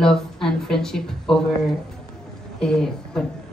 love and friendship over a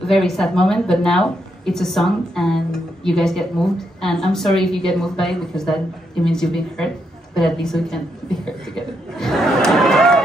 very sad moment. But now it's a song, and you guys get moved. And I'm sorry if you get moved by it because that it means you've been hurt. But at least we can be hurt together.